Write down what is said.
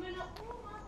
Müller-Uwe